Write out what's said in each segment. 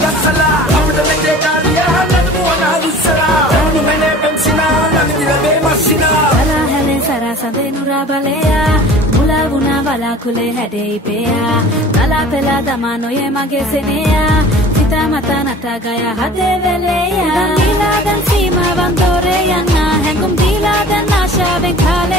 gssලා අපට මෙතේ කාරියා නඩමුවන දුස්සලා තරුණු මෙනේ පෙන්සිනා නගදිලබේ මස්සිනා බලා හැලේ සරා සඳේ නුරා බලයා. මුලා වුණා බලාකුලේ හැඩෙයි පෙයා නලා පෙලා දමා නොයේ මගේ සෙනයා. සිතා මතා නටා ගය හදේ වෙලේයා. දීලා දැන් සීමාවන් දෝරේ යන්න. හැඟුම් දීලා දැන් ආශාවෙන් කාලේ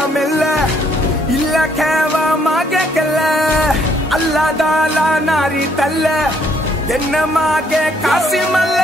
ආවා විලා මෙල්ල ඉල්ල කෑවා මගේ කළ අල්ලා දාලා නාරි තල්ල දෙන්න මාගේ කාසි මල්ල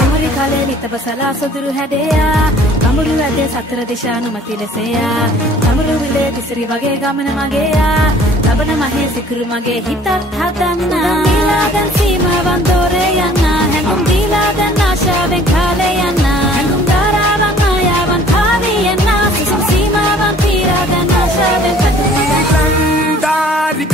කුමරි කාලේ නිතප සලා සොදුරු හැඩයා. කමුරු ඇදේ සතර දිශා නුමති ලෙසයා. කමුරු විලේ තිසිරි වගේ ගමන මගේයා. ලබන මහේ සිකුරු මගේ හිතත් හදන්න. දීලා දැන් සීමාවන් දෝරේ යන්න. හැඟුම් දීලා දැන්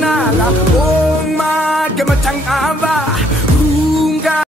nala. Buong magamatsang awa